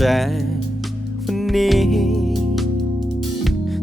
จ วันนี้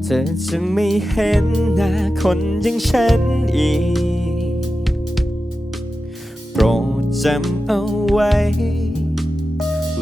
เธอจะไม่เห็นหน้าคนอย่างฉันอีก โปรดจำเอาไว้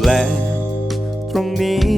และตรงนี้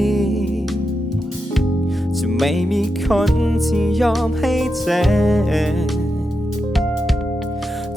จะไม่มีคนที่ยอมให้เธอ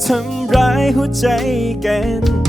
ทำร้ายหัวใจกัน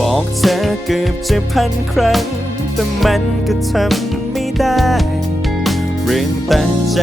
บอกเธอเกือบจะพันครั้ง แต่มันก็ทำไม่ได้เรื่องตัดใจ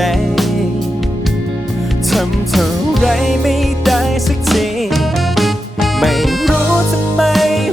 ทำเท่าไรไม่ได้สักที ไม่รู้ทำไม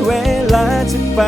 เวลาจะไป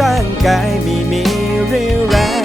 ร่างกายไม่มีเรี่ยวแรง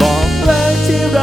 บอกเลิกที่ไร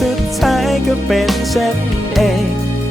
สุดท้ายก็เป็นฉันเอง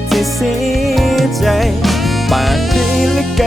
ที่เสียใจปากดีเลือเกิน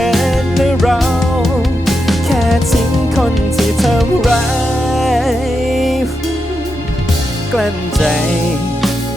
กลั้นใจ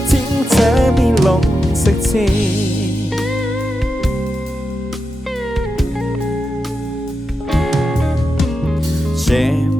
ทิ้งเธอไม่ลงสักทีเจ็บ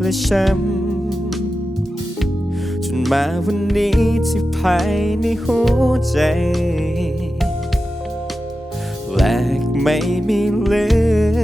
และช้ำจนมาวันนี้ที่ภายในหัวใจแหลกไม่มีเหลือ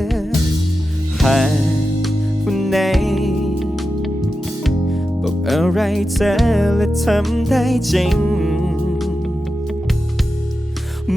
หา บอกอะไรเธอและทำได้จริง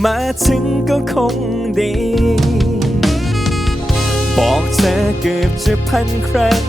มาถึงก็คงดี บอกเธอเกือบจะพันครั้ง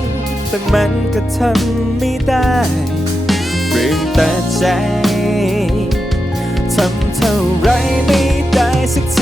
แต่มันก็ทำไม่ได้เรื่องตัดใจ ทำเท่าไรไม่ได้สักที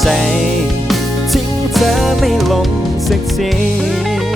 ใจ ทิ้งเธอไม่ลงสักที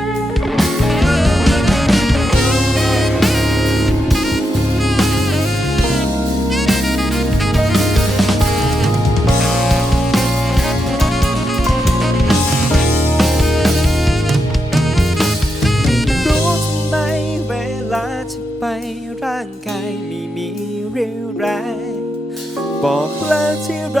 ไร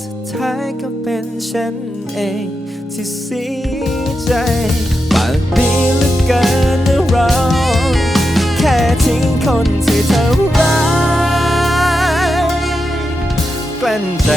สุดท้ายก็เป็นฉันเองที่เสียใจปากดีเหลือเกินนะเรา แค่ทิ้งคนที่เธอรักกลั้นใจ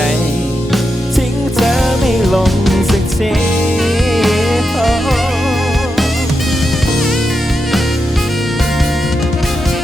ทิ้งเธอไม่ลงสักที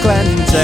กลั้นใจ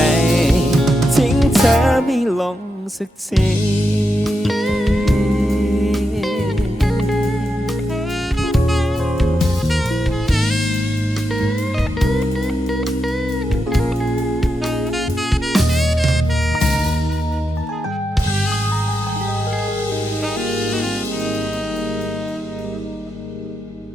ทิ้งเธอไม่ลงสักที